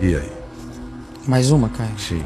E aí? Mais uma, Caio. Sim.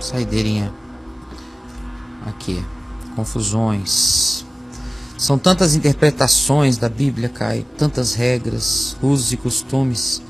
Saideirinha. Aqui. Confusões. São tantas interpretações da Bíblia, Caio, tantas regras, usos e costumes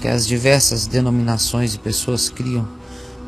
que as diversas denominações e pessoas criam,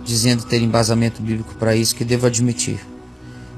dizendo ter embasamento bíblico para isso, que devo admitir.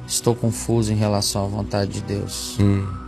Estou confuso em relação à vontade de Deus. Hum.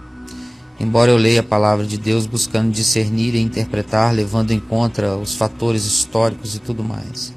Embora eu leia a palavra de Deus buscando discernir e interpretar, levando em conta os fatores históricos e tudo mais.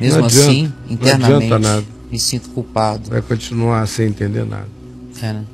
Mesmo adianta, assim, internamente, me sinto culpado. Vai continuar sem entender nada. É, né?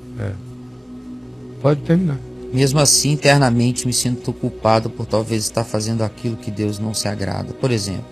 Pode terminar. Mesmo assim, internamente me sinto culpado por talvez estar fazendo aquilo que Deus não se agrada. Por exemplo,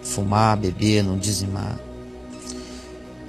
fumar, beber, não dizimar.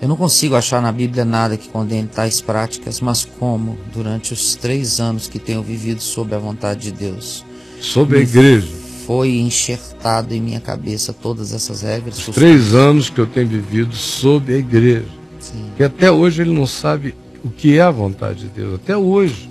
Eu não consigo achar na Bíblia nada que condene tais práticas, mas como, durante os três anos que tenho vivido sob a vontade de Deus, Sobre a igreja. foi enxertado em minha cabeça todas essas regras. Os três anos que eu tenho vivido sob a igreja. Sim. Que até hoje ele não sabe o que é a vontade de Deus. Até hoje.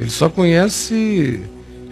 Ele só conhece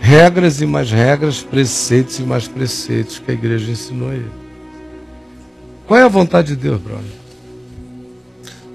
regras e mais regras, preceitos e mais preceitos que a igreja ensinou a ele. Qual é a vontade de Deus, brother?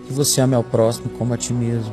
Que você ame ao próximo como a ti mesmo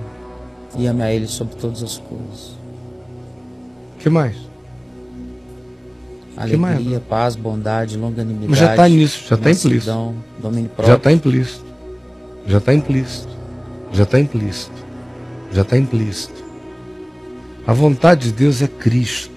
e ame a ele sobre todas as coisas. O que mais? Que mais, Alegria, paz, bondade, longanimidade. Mas já está nisso, já está implícito. Domínio Já próprio. está implícito. Já está implícito. Já está implícito. Já está implícito. A vontade de Deus é Cristo.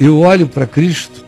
Eu olho para Cristo,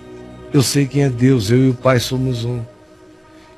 eu sei quem é Deus, eu e o Pai somos um.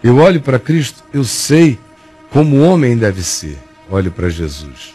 Eu olho para Cristo, eu sei como o homem deve ser. Olho para Jesus.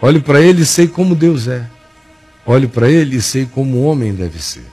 Olho para ele e sei como Deus é. Olho para ele e sei como o homem deve ser.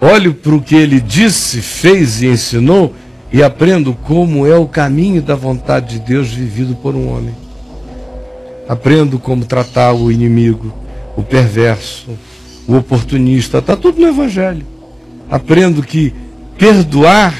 Olho para o que ele disse, fez e ensinou e aprendo como é o caminho da vontade de Deus vivido por um homem. Aprendo como tratar o inimigo, o perverso, o oportunista, está tudo no Evangelho. Aprendo que perdoar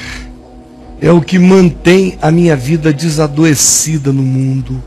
é o que mantém a minha vida desadoecida no mundo.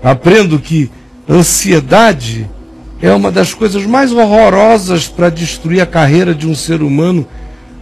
Aprendo que ansiedade é uma das coisas mais horrorosas para destruir a carreira de um ser humano,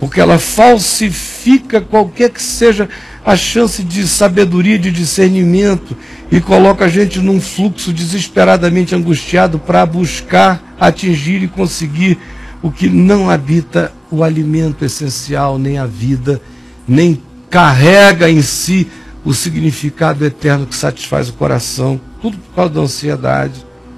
porque ela falsifica qualquer que seja a chance de sabedoria, de discernimento e coloca a gente num fluxo desesperadamente angustiado para buscar atingir e conseguir o que não habita o alimento essencial, nem a vida, nem carrega em si o significado eterno que satisfaz o coração, tudo por causa da ansiedade.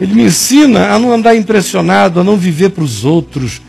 Ele me ensina a não andar impressionado, a não viver para os outros,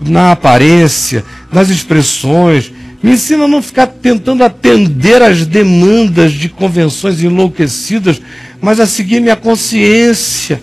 na aparência, nas expressões. Me ensina a não ficar tentando atender às demandas de convenções enlouquecidas, mas a seguir minha consciência.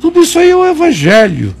Tudo isso aí é o Evangelho.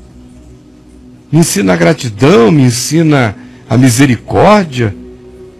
Me ensina a gratidão, me ensina a misericórdia,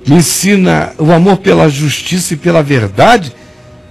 me ensina o amor pela justiça e pela verdade.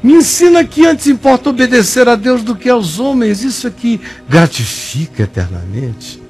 Me ensina que antes importa obedecer a Deus do que aos homens. Isso aqui gratifica eternamente.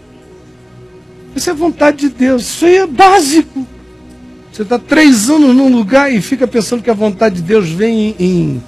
Isso é vontade de Deus. Isso aí é básico. Você está três anos num lugar e fica pensando que a vontade de Deus vem em, em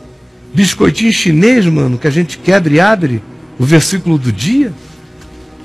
biscoitinho chinês, mano, que a gente quebra e abre o versículo do dia.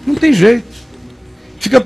Não tem jeito.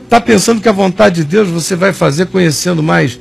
Fica tá pensando que a vontade de Deus você vai fazer conhecendo mais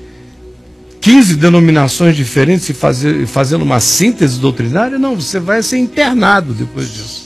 15 denominações diferentes e fazer, fazendo uma síntese doutrinária? Não, você vai ser internado depois disso.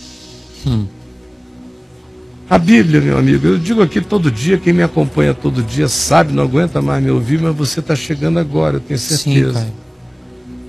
A Bíblia, meu amigo, eu digo aqui todo dia, quem me acompanha todo dia sabe, não aguenta mais me ouvir, mas você está chegando agora, eu tenho Sim, certeza. Caio.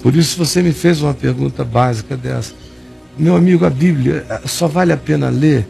Por isso você me fez uma pergunta básica dessa. Meu amigo, a Bíblia só vale a pena ler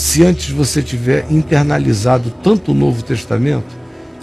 se antes você tiver internalizado tanto o Novo Testamento,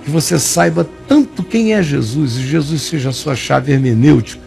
que você saiba tanto quem é Jesus e Jesus seja a sua chave hermenêutica.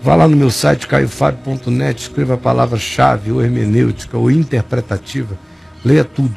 Vá lá no meu site caiofábio.net, escreva a palavra-chave, ou hermenêutica, ou interpretativa, leia tudo.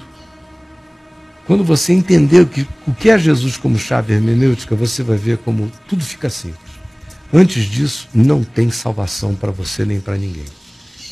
Quando você entender que, o que é Jesus como chave hermenêutica, você vai ver como tudo fica simples. Antes disso, não tem salvação para você nem para ninguém.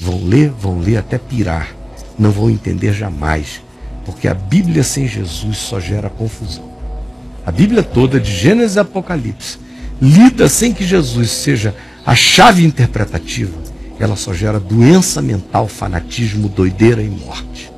Vão ler, vão ler até pirar. Não vão entender jamais. Porque a Bíblia sem Jesus só gera confusão. A Bíblia toda, de Gênesis a Apocalipse, lida sem que Jesus seja a chave interpretativa, ela só gera doença mental, fanatismo, doideira e morte.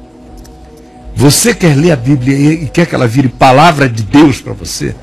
Você quer ler a Bíblia e quer que ela vire palavra de Deus para você?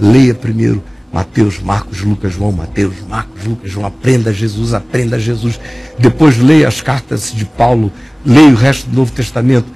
Leia primeiro Mateus, Marcos, Lucas, João, Mateus, Marcos, Lucas, João. Aprenda Jesus, aprenda Jesus. Depois leia as cartas de Paulo, leia o resto do Novo Testamento,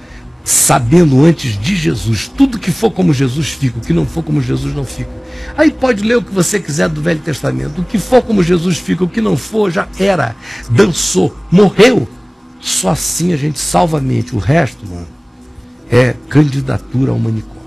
sabendo antes de Jesus. Tudo que for como Jesus fica, o que não for como Jesus não fica. Aí pode ler o que você quiser do Velho Testamento. O que for como Jesus fica, o que não for já era. Dançou, morreu. Só assim a gente salva a mente. O resto, mano, é candidatura ao manicômio.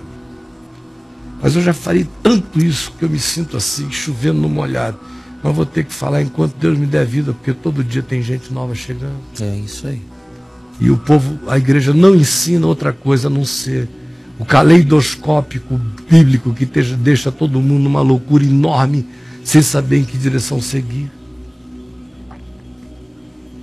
Mas eu já falei tanto isso que eu me sinto assim, chovendo no molhado. Mas vou ter que falar enquanto Deus me der vida, porque todo dia tem gente nova chegando. É isso aí. E o povo, a igreja não ensina outra coisa a não ser o caleidoscópico bíblico que deixa todo mundo numa loucura enorme, sem saber em que direção seguir.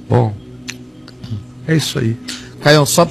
Bom, é isso aí. Caio, só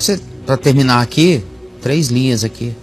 para terminar aqui, três linhas aqui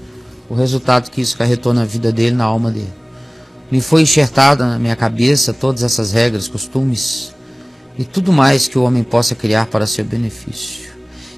o resultado que isso carretou na vida dele, na alma dele. Me foi enxertada na minha cabeça todas essas regras, costumes e tudo mais que o homem possa criar para seu benefício.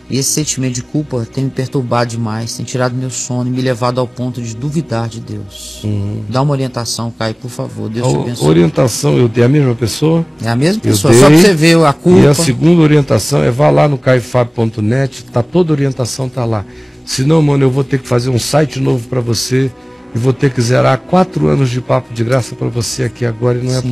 E esse sentimento de culpa tem me perturbado demais, tem tirado meu sono e me levado ao ponto de duvidar de Deus. Uhum. Dá uma orientação, Caio, por favor. Deus a te abençoe. Orientação, eu dei a mesma pessoa? É a mesma pessoa, dei, só para você ver a culpa. E a segunda orientação é vá lá no caifab.net, tá toda a orientação tá lá. Senão, mano, eu vou ter que fazer um site novo para você e vou ter que zerar quatro anos de papo de graça para você aqui agora e não é Sim. é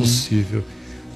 possível.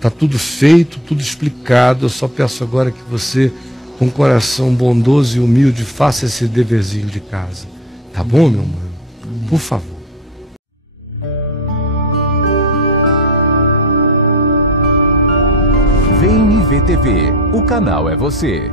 Tá tudo feito, tudo explicado. Eu só peço agora que você, com um coração bondoso e humilde, faça esse deverzinho de casa. Tá bom, meu mano? Por favor. Vem IVTV, o canal é você.